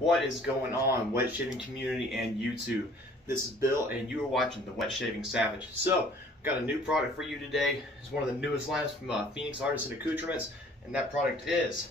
What is going on, wet shaving community and YouTube? This is Bill, and you are watching the Wet Shaving Savage. So, I've got a new product for you today. It's one of the newest lines from uh, Phoenix Artisan Accoutrements, and that product is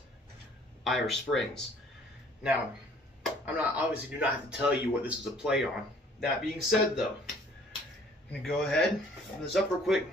Irish Springs. Now, I'm not obviously do not have to tell you what this is a play on. That being said, though, I'm gonna go ahead, and open this up real quick,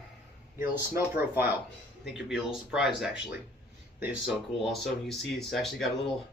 get a little smell profile. I think you'll be a little surprised actually. I think it's so cool. Also, you see it's actually got a little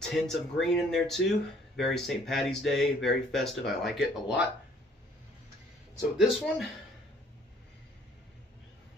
tint of green in there too. Very St. Patty's Day, very festive. I like it a lot. So this one,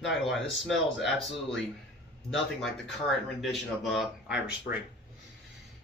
not gonna lie, this smells absolutely nothing like the current rendition of uh, Irish Spring.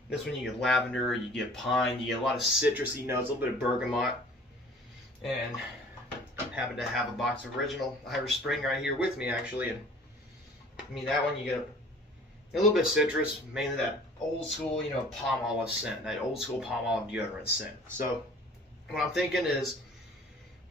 This one you get lavender, you get pine, you get a lot of citrusy notes, a little bit of bergamot. And happen to have a box of original Irish Spring right here with me actually. And I mean that one you get a, a little bit of citrus, mainly that old school, you know, Palmolive scent, that old school Palmolive deodorant scent. So what I'm thinking is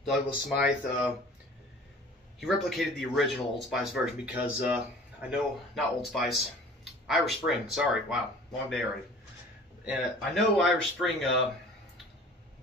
Douglas Smythe, uh, he replicated the original Old Spice version because uh, I know, not Old Spice, Irish Spring, sorry, wow, long day already. And I know Irish Spring, uh,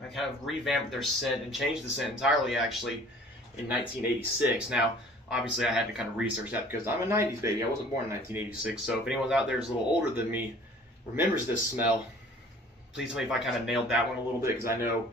I kind of revamped their scent and changed the scent entirely actually in 1986. Now, obviously I had to kind of research that because I'm a 90s baby. I wasn't born in 1986. So if anyone out there is a little older than me, remembers this smell, please tell me if I kind of nailed that one a little bit because I know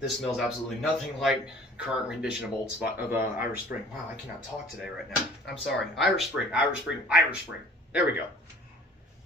this smells absolutely nothing like current rendition of Old Spot of uh, Irish Spring. Wow, I cannot talk today right now. I'm sorry. Irish Spring, Irish Spring, Irish Spring. There we go.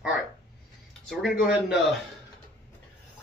All right. So we're gonna go ahead and uh,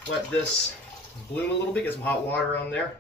let this bloom a little bit. Get some hot water on there.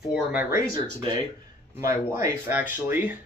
For my razor today, my wife actually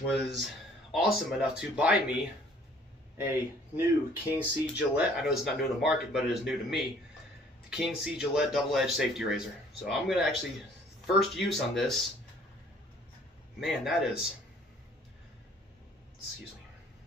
was awesome enough to buy me a new King C Gillette. I know it's not new to the market, but it is new to me. The King C Gillette Double Edge Safety Razor. So I'm going to actually, first use on this, man, that is, excuse me,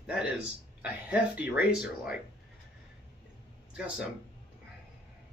that is a hefty razor. Like, it's got some,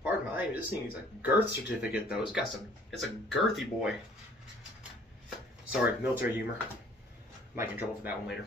pardon my this thing is a girth certificate though. It's got some, it's a girthy boy. Sorry, military humor. Might get in trouble for that one later.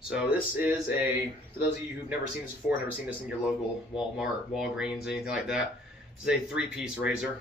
So this is a, for those of you who've never seen this before, never seen this in your local Walmart, Walgreens, anything like that, this is a three-piece razor.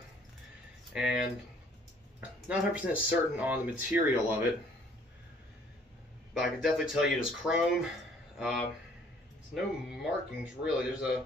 And not 100% certain on the material of it, but I can definitely tell you it is chrome. Uh, there's no markings really. There's a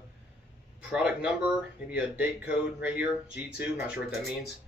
product number, maybe a date code right here, G2, not sure what that means.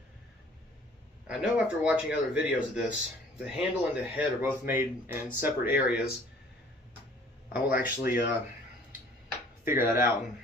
I know after watching other videos of this, the handle and the head are both made in separate areas. I will actually uh, figure that out and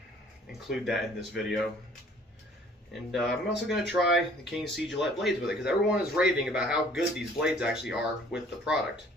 include that in this video. And uh, I'm also going to try the King C Gillette blades with it because everyone is raving about how good these blades actually are with the product.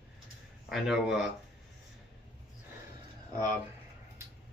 I know, uh, uh,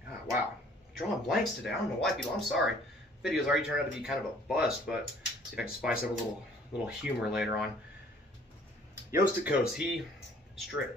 God, wow, drawing blanks today. I don't know why people, I'm sorry. Videos already turned out to be kind of a bust, but see if I can spice up a little, little humor later on. West Coast, he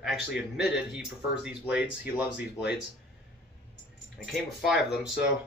actually admitted he prefers these blades. He loves these blades. It came with five of them, so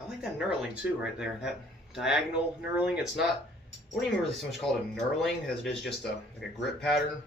I like that knurling too right there. That diagonal knurling. It's not, I wouldn't even really so much call it a knurling as it is just a like a grip pattern.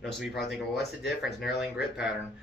I know some of you probably think, well, what's the difference, knurling, grip pattern?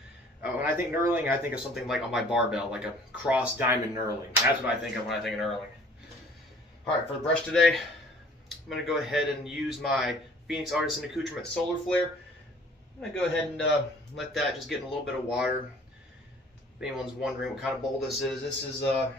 Uh, when I think knurling, I think of something like on my barbell, like a cross diamond knurling. That's what I think of when I think of knurling. All right, for the brush today, I'm gonna go ahead and use my Phoenix Artisan Accoutrement Solar Flare. I'm gonna go ahead and uh, let that just get in a little bit of water. If anyone's wondering what kind of bowl this is, this is uh,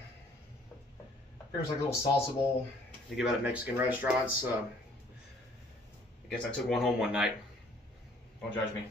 pretty much like a little salsa bowl you give out at Mexican restaurants. Uh, I guess I took one home one night. Don't judge me.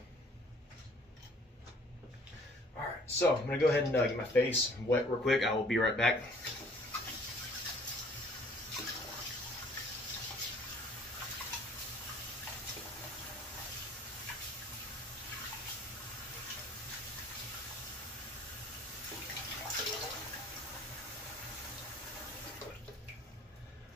All right, so I'm gonna go ahead and uh, get my face wet real quick. I will be right back.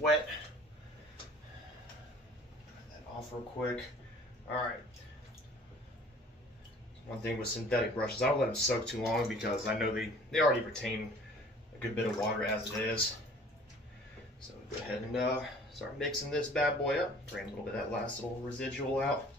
Wet. That off real quick. All right. One thing with synthetic brushes, I don't let them soak too long because I know they, they already retain a good bit of water as it is. So go ahead and uh, start mixing this bad boy up. Drain a little bit of that last little residual out.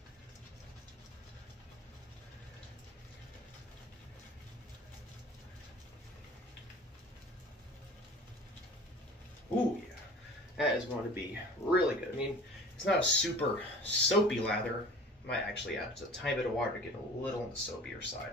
Is going to be really good. I mean, it's not a super soapy lather. Might actually add just a tiny bit of water to get a little on the soapier side.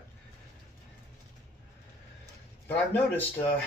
But I've noticed uh,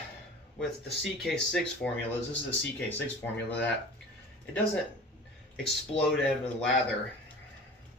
with the CK6 formulas, this is a CK6 formula that it doesn't explode into the lather,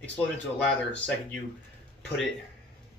explode into a lather the second you put it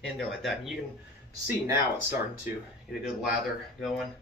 in there like that. And you can see now it's starting to get a good lather going.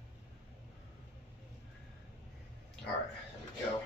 All right, go.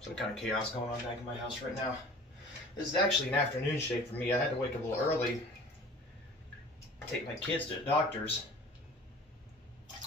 Some kind of chaos going on back in my house right now. This is actually an afternoon shave for me. I had to wake up a little early, take my kids to the doctor's. There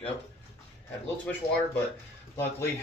we go. Had a little too much water, but luckily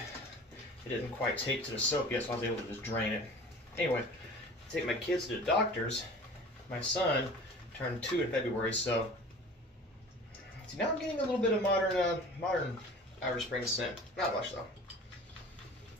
it didn't quite take to the soap yet, so I was able to just drain it. Anyway, take my kids to the doctor's. My son turned two in February, so see now I'm getting a little bit of modern, uh, modern Irish Spring scent. Not much though.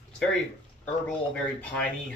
It's very herbal, very piney,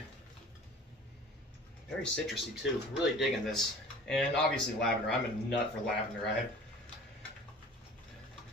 very citrusy too. Really digging this. And obviously lavender. I'm a nut for lavender. I have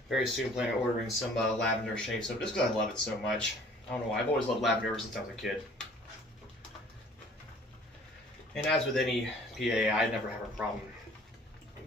very soon plan on ordering some uh, lavender shave soap just because I love it so much. I don't know why. I've always loved lavender ever since I was a kid. And as with any PA, I never have a problem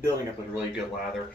building up a really good lather.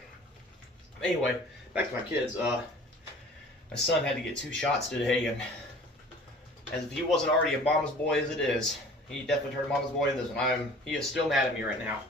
Anyway, back to my kids. Uh, my son had to get two shots today, and as if he wasn't already a mama's boy as it is, he definitely turned mama's boy in this one. I'm, he is still mad at me right now.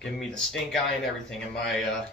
Giving me the stink eye and everything. And my, uh,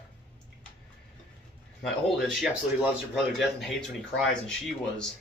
my oldest, she absolutely loves her brother death and hates when he cries, and she was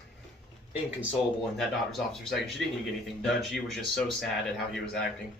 inconsolable in that doctor's office for a second. She didn't even get anything done. She was just so sad at how he was acting.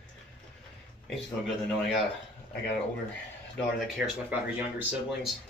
Makes me feel good to knowing I got, I got an older daughter that cares much about her younger siblings.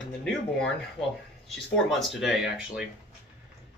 And the newborn, well, she's four months today, actually.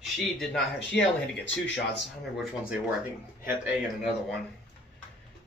She did not have, she only had to get two shots. I don't remember which ones they were. I think Hep A and another one.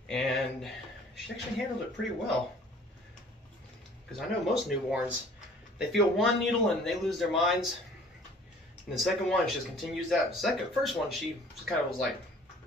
And she actually handled it pretty well. Because I know most newborns, they feel one needle and they lose their minds. And the second one, she just continues that. Second, first one, she kind of was like,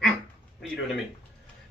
mm, "What are you doing to me?"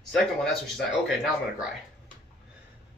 Second one, that's when she's like, "Okay, now I'm gonna cry."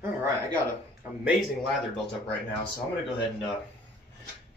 All right, I got an amazing lather built up right now, so I'm gonna go ahead and uh,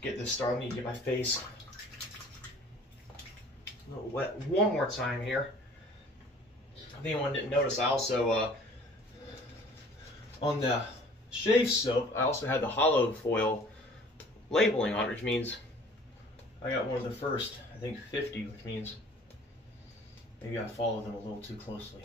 get this started. Need to get my face a little wet one more time here. If anyone didn't notice, I also uh, on the shave soap, I also had the hollow foil labeling on it, which means I got one of the first, I think 50, which means maybe I followed them a little too closely.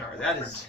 All right, that is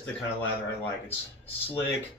just the kind of lather I like. It's slick,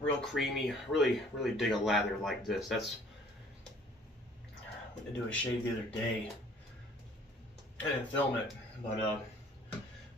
real creamy. Really, really dig a lather like this. That's I do a shave the other day. I didn't film it, but uh,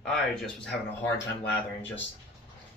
I just was having a hard time lathering. Just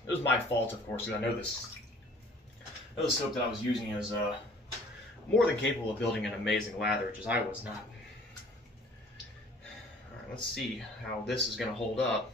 it was my fault, of course, because I know this. I know the soap that I was using is uh, more than capable of building an amazing lather, is I was not All right, let's see how this is going to hold up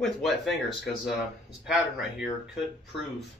with wet fingers because uh, this pattern right here could prove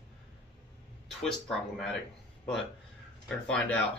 twist problematic, but we're going to find out.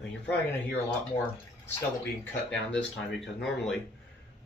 And you're probably going to hear a lot more stubble being cut down this time because normally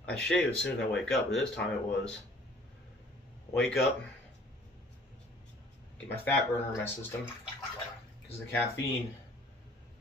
I shave as soon as I wake up, but this time it was wake up, get my fat burner in my system because the caffeine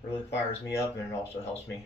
really fires me up and it also helps me,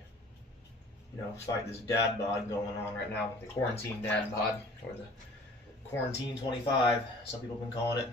you know, fight this dad bod going on right now, the quarantine dad bod or the quarantine 25, some people have been calling it.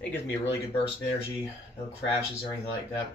It gives me a really good burst of energy, no crashes or anything like that.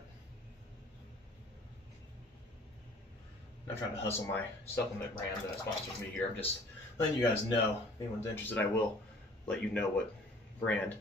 I'm not trying to hustle my supplement brand that sponsors me here. I'm just letting you guys know. If anyone's interested, I will let you know what brand.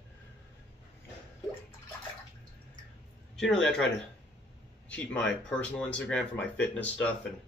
Generally I try to keep my personal Instagram for my fitness stuff and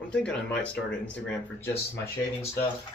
I'm thinking I might start an Instagram for just my shaving stuff.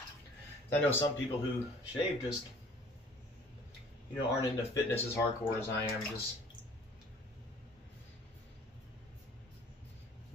I know some people who shave just you know aren't into fitness as hardcore as I am just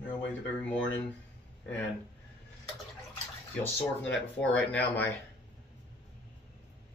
you know wake up every morning and feel sore from the night before right now my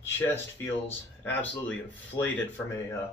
chest feels absolutely inflated from a uh,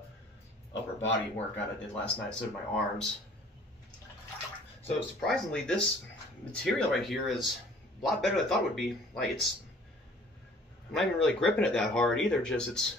upper body workout I did last night, so did my arms. So surprisingly, this material right here is a lot better than I thought it would be. Like it's, I'm not even really gripping it that hard either, just it's,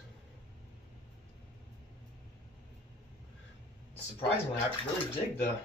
surprisingly, I really dig the,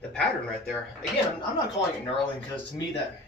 the pattern right there. Again, I'm, not calling it knurling because to me that,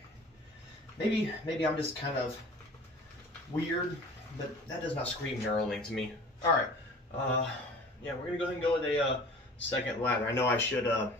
maybe, maybe I'm just kind of weird but that does not scream knurling to me. All right, uh, yeah, we're gonna go ahead and go with a uh, second lather. I know I should uh,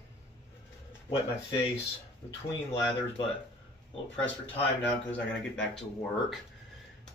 wet my face between lathers, but a little pressed for time now because I gotta get back to work.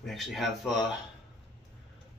We actually have uh,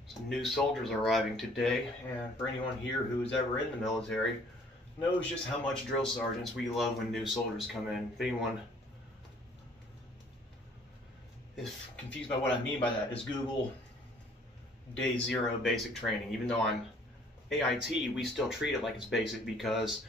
some new soldiers arriving today, and for anyone here who's ever in the military, knows just how much drill sergeants we love when new soldiers come in. If anyone is confused by what I mean by that, just Google day zero basic training. Even though I'm AIT, we still treat it like it's basic because,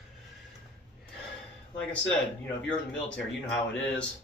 like I said, you know, if you're in the military, you know how it is.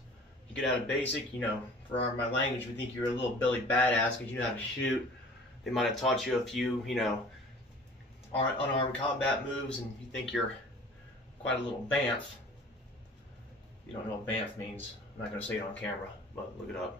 You get out of basic, you know, for our, my language, we think you're a little Billy badass because you know how to shoot. They might have taught you a few, you know, unarmed combat moves, and you think you're quite a little bamf. You don't know what bamf means. I'm not going to say it on camera, but look it up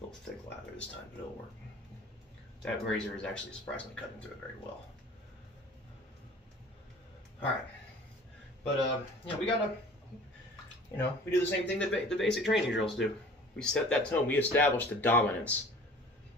A little thick lather this time, but it'll work. That razor is actually surprisingly cutting through it very well. All right, but uh, yeah, we gotta, you know, we do the same thing that ba the basic training drills do. We set that tone. We establish the dominance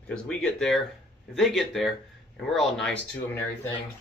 because we get there. If they get there, and we're all nice to them and everything,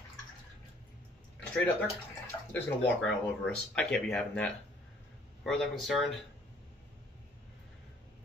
straight up, they're they're just gonna walk right all over us. I can't be having that. As far as I'm concerned,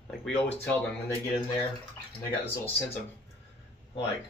like we always tell them when they get in there and they got this little sense of like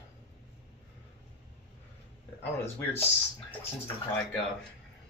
I don't know this weird sense of like uh,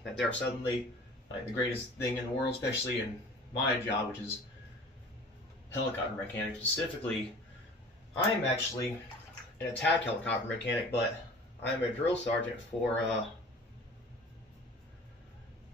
that they're suddenly like the greatest thing in the world, especially in my job, which is helicopter mechanic. Specifically, I'm actually an attack helicopter mechanic, but I'm a drill sergeant for uh,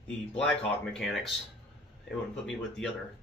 the Black Hawk mechanics. It wouldn't put me with the other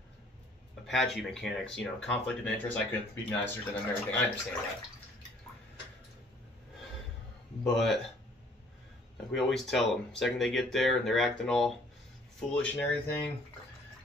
Apache mechanics, you know, conflict of interest. I couldn't be nicer to them, everything. I understand that. But like we always tell them, second they get there and they're acting all foolish and everything,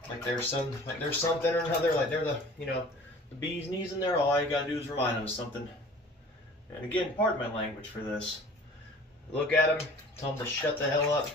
like there's some, like there's something or another, like they're the, you know, the bee's knees in there. All you gotta do is remind them of something. And again, pardon my language for this. Look at them, tell them to shut the hell up.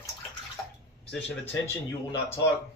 Position of attention, you will not talk.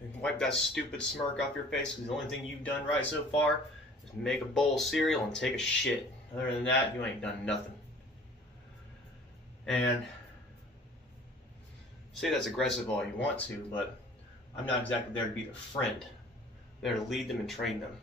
And Wipe that stupid smirk off your face because the only thing you've done right so far is make a bowl of cereal and take a shit. Other than that, you ain't done nothing. And say that's aggressive all you want to, but I'm not exactly there to be their friend. I'm there to lead them and train them.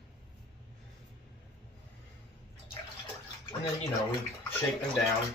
And then, you know, we shake them down,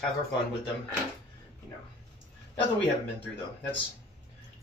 have our fun with them. You know, nothing we haven't been through though. That's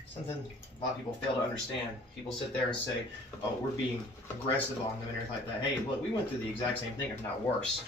something lot of people fail to understand. People sit there and say, oh, we're being aggressive on them and everything like that. Hey, look, we went through the exact same thing, if not worse.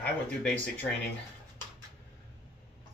I went through basic training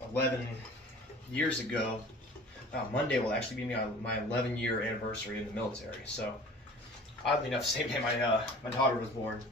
11 years ago. Uh, Monday will actually be my 11 year anniversary in the military. So, oddly enough, same day my uh, my daughter was born.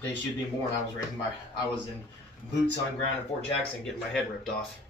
day she'd be born, I was raising my I was in boots on ground in Fort Jackson getting my head ripped off.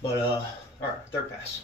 But, uh, all right, third pass.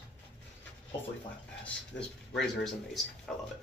Hopefully final pass. This razor is amazing. I love it.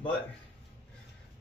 But,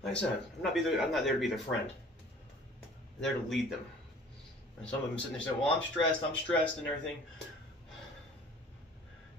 like I said, I'm not, be the, I'm not there to be their friend. I'm there to lead them. And some of them sitting there saying, well, I'm stressed, I'm stressed and everything.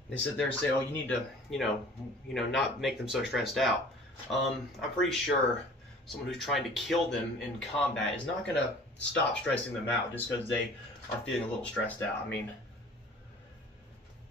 They sit there and say, oh, you need to, you know, you know, not make them so stressed out. Um, I'm pretty sure someone who's trying to kill them in combat is not going to stop stressing them out just because they are feeling a little stressed out. I mean,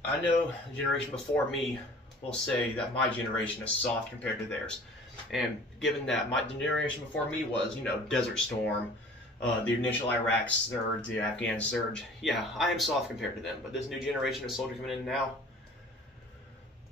I know the generation before me will say that my generation is soft compared to theirs. And given that my generation before me was, you know, Desert Storm, uh, the initial Iraq surge, the Afghan surge, yeah, I am soft compared to them. But this new generation of soldiers coming in now,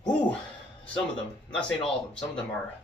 whoo, some of them, I'm not saying all of them, some of them are,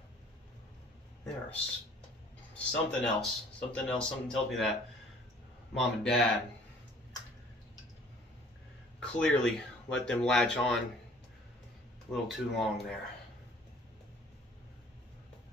they're something else. Something else, something tells me that mom and dad clearly let them latch on a little too long there.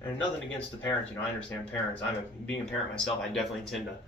And nothing against the parents, you know, I understand parents. I'm a, being a parent myself, I definitely tend to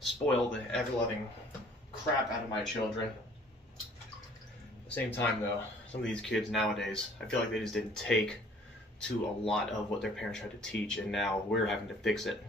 spoil the ever-loving crap out of my children. At the same time, though, some of these kids nowadays, I feel like they just didn't take to a lot of what their parents tried to teach, and now we're having to fix it.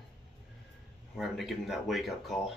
We're having to give them that wake-up call.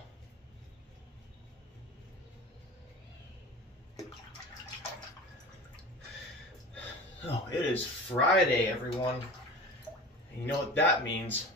Oh, it is Friday, everyone. And you know what that means?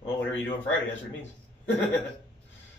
Well, what are you doing Friday? That's what it means.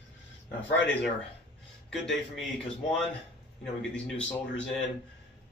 now, Fridays are a good day for me because one, you know, we get these new soldiers in,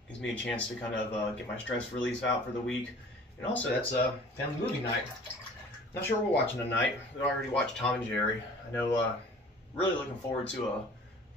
gives me a chance to kind of uh, get my stress release out for the week, and also that's a uh, family movie night. Not sure we're watching tonight. We already watched Tom and Jerry. I know. Uh, really looking forward to a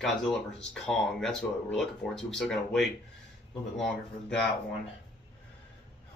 Godzilla versus Kong. That's what we're looking forward to. We still gotta wait a little bit longer for that one.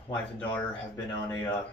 Wife and daughter have been on a uh,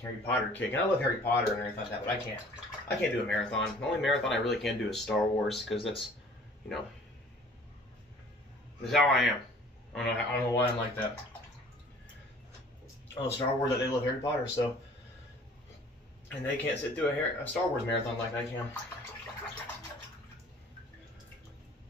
Harry Potter kick, and I love Harry Potter and everything like that, but I can't. I can't do a marathon. The only marathon I really can do is Star Wars because that's, you know, that's how I am. I don't know. I don't know why I'm like that. Oh, Star Wars! That they love Harry Potter, so and they can't sit through a, Harry, a Star Wars marathon like I can.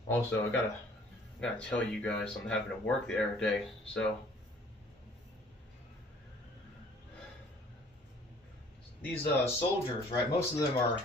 Also, I gotta gotta tell you guys I'm having to work the other day, so these uh, soldiers, right? Most of them are,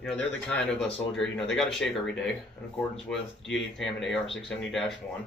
you know, they're the kind of a soldier, you know, they got to shave every day in accordance with DA PAM and AR 670-1.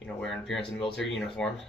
You know, wearing appearance in military uniform,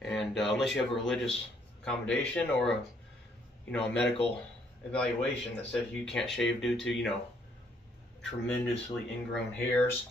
and uh, unless you have a religious accommodation or a, you know, a medical evaluation that says you can't shave due to, you know, tremendously ingrown hairs.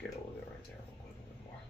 Get a little bit right there, a little bit more.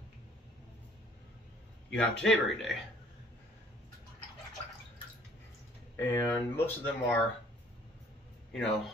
You have to shave every day. And most of them are, you know,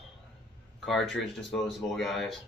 cartridge disposable guys.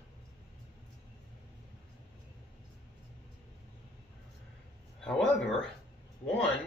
However, one,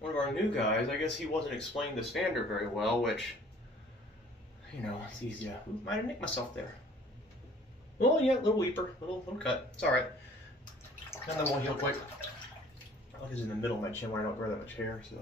one of our new guys, I guess he wasn't explaining the standard very well, which you know, it's easy to, might have nicked myself there. Well, yeah, little weeper, little little cut. It's all right. Then we'll heal quick. I Look, it's in the middle of my chin where I don't grow that much hair, so.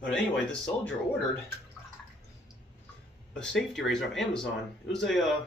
But anyway, this soldier ordered a safety razor off Amazon. It was a, uh,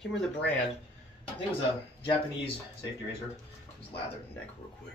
can't remember the brand. I think it was a Japanese safety razor. Just lather the neck real quick.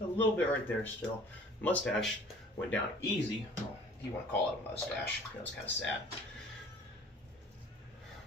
A little bit right there still. Mustache went down easy. Well, you want to call it a mustache. That was kind of sad.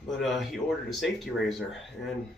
But uh, he ordered a safety razor, and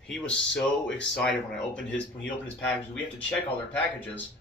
he was so excited when I opened his when he opened his package. We have to check all their packages,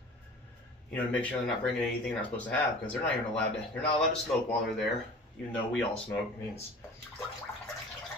you know, to make sure they're not bringing anything they're not supposed to have because they're not even allowed to. They're not allowed to smoke while they're there, even though we all smoke. It means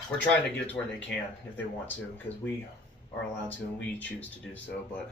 we're trying to get to where they can if they want to, because we are allowed to and we choose to do so. But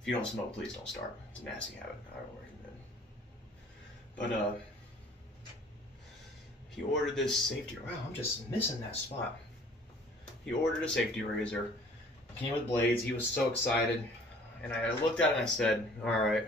if you don't smoke, please don't start. It's a nasty habit. I don't recommend. But uh, he ordered this safety. Wow, I'm just missing that spot. He ordered a safety razor. Came with blades. He was so excited, and I looked at it and I said, "All right."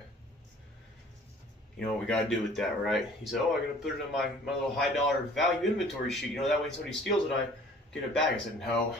You know what we gotta do with that, right? He said, "Oh, I'm going to put it in my, my little high dollar value inventory sheet. You know that way, somebody steals it, I get it back." I said, "No,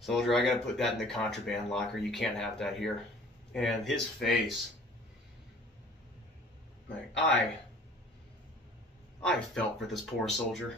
soldier, I gotta put that in the contraband locker. You can't have that here." and his face like i i felt for this poor soldier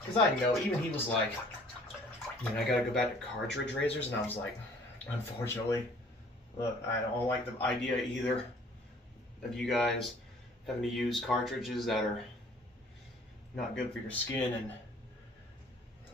because i know even he was like I mean, I gotta go back to cartridge razors, and I was like, unfortunately, look, I don't like the idea either of you guys having to use cartridges that are not good for your skin. And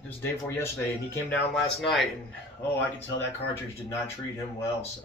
it was the day before yesterday, and he came down last night, and oh, I could tell that cartridge did not treat him well. So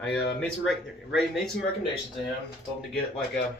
I uh, made some made some recommendations to him. Told him to get like a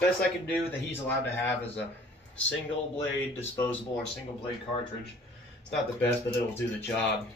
best I can do that he's allowed to have is a single blade disposable or single blade cartridge. It's not the best, but it'll do the job.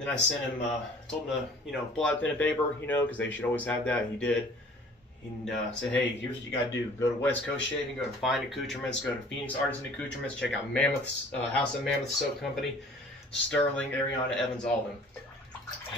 Then I sent him, uh, told him to, you know, pull out pen and paper, you know, because they should always have that. He did. And uh, said, hey, here's what you got to do. Go to West Coast Shaving, go to Fine Accoutrements, go to Phoenix Artisan Accoutrements, check out Mammoth's, uh, House of Mammoth Soap Company, Sterling, Ariana, Evans, all of them.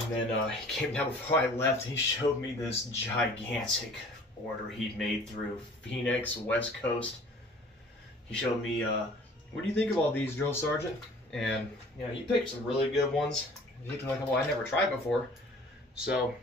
And then uh, he came down before I left. He showed me this gigantic order he'd made through Phoenix, West Coast. He showed me, uh, what do you think of all these, Drill Sergeant? And, you know, he picked some really good ones. He like, well, I never tried before. So,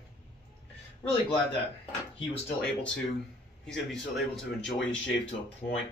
really glad that he was still able to, he's going to be still able to enjoy his shave to a point.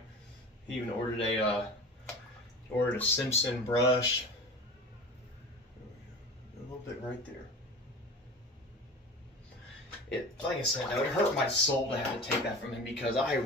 He even ordered a, uh, ordered a Simpson brush. A little bit right there. It, like I said, it would hurt my soul to have to take that from him because I,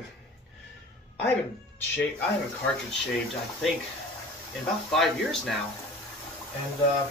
I haven't shaved, I haven't cartridge shaved, I think, in about five years now. And, uh,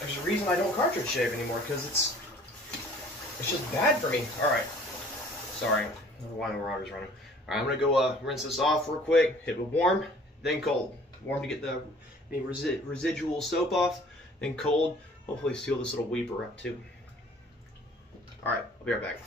there's a reason I don't cartridge shave anymore, because it's it's just bad for me. All right. Sorry. Why the water's running. All right, I'm going to go uh, rinse this off real quick. Hit with warm, then cold. Warm to get the any resi residual soap off, then cold. Hopefully seal this little weeper up too. All right, I'll be right back.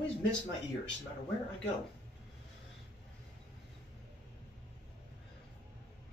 always miss my ears, no matter where I go.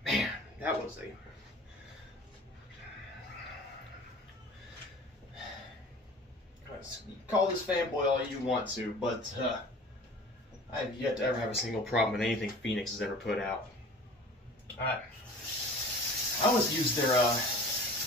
Man, that was a... Call this fanboy all you want to, but uh, I have yet to ever have a single problem with anything Phoenix has ever put out. I, I always use their uh,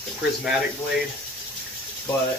the prismatic blade, but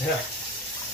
yeah,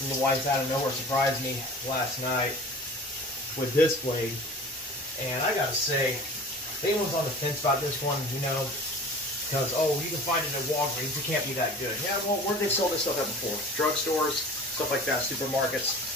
and the wife out of nowhere surprised me last night with this blade. And I gotta say, if anyone's on the fence about this one, you know, because, oh, you can find it at Walgreens, it can't be that good. Yeah, well, where'd they sell this stuff at before? Drugstores, stuff like that, supermarkets.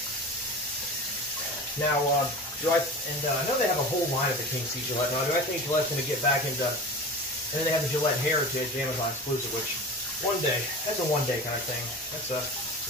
Now, uh, do I, and uh, I know they have a whole line of the King C Gillette. Now, do I think Gillette's going to get back into, and then they have the Gillette Heritage, Amazon exclusive, which one day, that's a one day kind of thing. That's a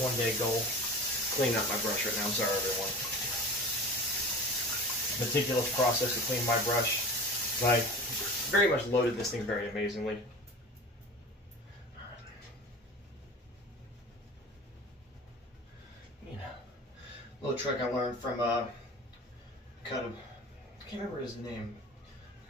one day goal clean up my brush right now. I'm sorry, everyone. Meticulous process to clean my brush. I very much loaded this thing very amazingly. You know, little trick I learned from uh, Cut I can't remember his name.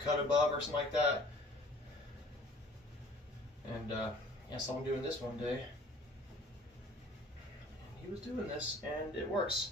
Cut Above or something like that. And uh, yeah, saw him doing this one day he was doing this, and it works.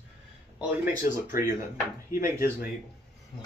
Well, he makes his look prettier than he makes his look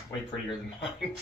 way prettier than mine.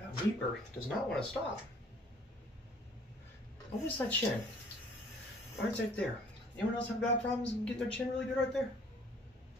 that Weeper does not want to stop. Oh, what is that chin? Right, right there. Anyone else have bad problems getting their chin really good right there?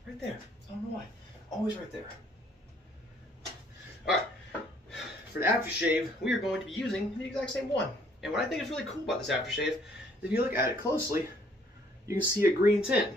Right there. I don't know why. Always right there. All right for the aftershave, we are going to be using the exact same one. And what I think is really cool about this aftershave is if you look at it closely, you can see a green tint.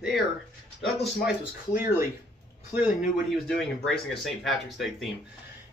There, Douglas Smythe was clearly, clearly knew what he was doing, embracing a St. Patrick's Day theme.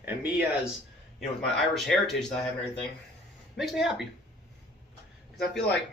And me as, you know, with my Irish heritage that I have and everything, makes me happy. Because I feel like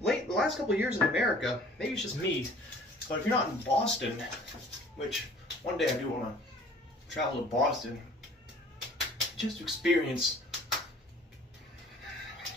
late, the last couple years in America, maybe it's just me, but if you're not in Boston, which one day I do want to travel to Boston, just experience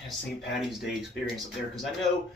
a St. Patty's Day experience up there because I know,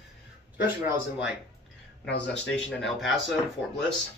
especially when I was in like when I was uh, stationed in El Paso, Fort Bliss,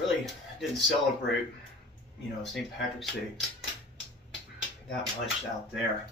really didn't celebrate, you know, St. Patrick's Day that much out there.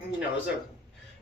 You know, there's a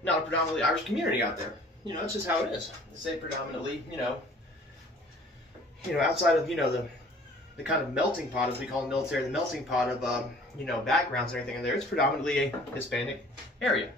not a predominantly Irish community out there. You know, it's just how it is. They say predominantly, you know, you know, outside of, you know, the the kind of melting pot, as we call the military, the melting pot of, um, you know, backgrounds and everything in there, it's predominantly a Hispanic area.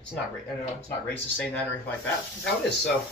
It's not, I know, it's not racist saying that or anything like that. It's how it is. So,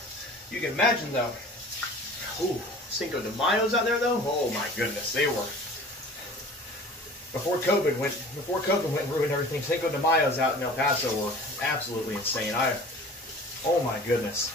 You can imagine though. Ooh, Cinco de Mayo's out there though. Oh my goodness, they were. Before COVID went, before COVID went and ruined everything, Cinco de Mayo's out in El Paso were absolutely insane. I, oh my goodness,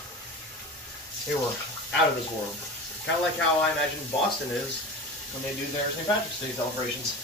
they were out of this world. Kind of like how I imagine Boston is when they do their St. Patrick's Day celebrations,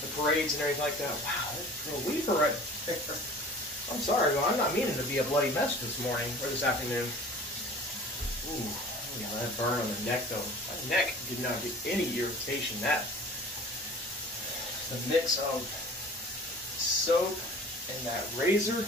the parades and everything like that. Wow, that's a weaver right there. I'm sorry, I'm not meaning to be a bloody mess this morning or this afternoon. Ooh, yeah, that burn on the neck though. My neck did not get any irritation. That the mix of soap and that razor.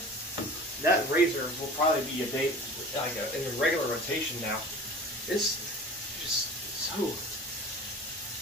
That razor will probably be a day like a, in a regular rotation now. It's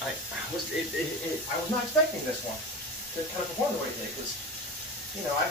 I, I was it, it, it, I was not expecting this one to kind of perform the way it did because you know I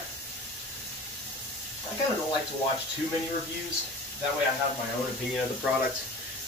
I kind of don't like to watch too many reviews. That way I have my own opinion of the product.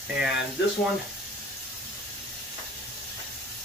And this one,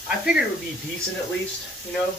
I figured it would be decent at least, you know.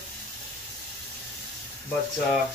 But uh,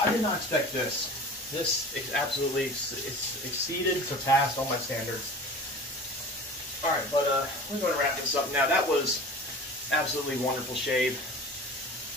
I did not expect this. This is absolutely it's exceeded, surpassed all my standards. All right, but uh, we're going to wrap this up now. That was absolutely wonderful shave.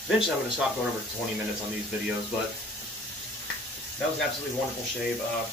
Eventually, I'm going to stop going over 20 minutes on these videos, but that was an absolutely wonderful shave. Uh,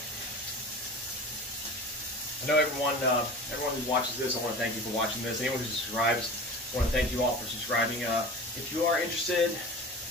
I know everyone, uh, everyone who watches this, I want to thank you for watching this. Anyone who subscribes, I want to thank you all for subscribing. Uh, if you are interested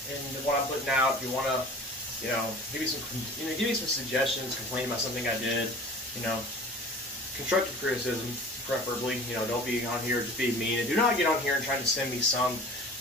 in what I'm putting out, if you want to, you know, give me some, you know, give me some suggestions, complain about something I did, you know, constructive criticism, preferably. You know, don't be on here just be mean, and do not get on here and try to send me some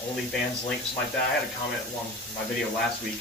OnlyFans link, something like that. I had a comment on my video last week.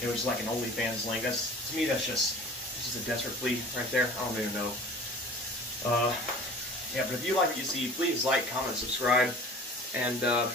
It was like an OnlyFans link. That's to me, that's just just a desperate plea right there. I don't even know. Uh, yeah, but if you like what you see, please like, comment, subscribe, and uh,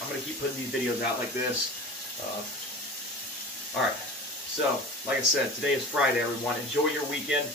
I'm gonna keep putting these videos out like this. Uh, all right. So, like I said, today is Friday, everyone. Enjoy your weekend.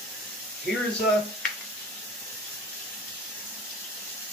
Here's a.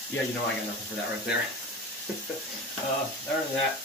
yeah, you know I got nothing for that right there. uh, other than that,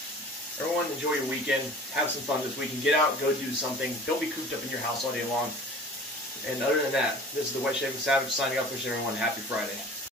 everyone enjoy your weekend. Have some fun this weekend. Get out, go do something. Don't be cooped up in your house all day long. And other than that, this is the Wet Shaving Savage signing off. Wishing everyone happy Friday.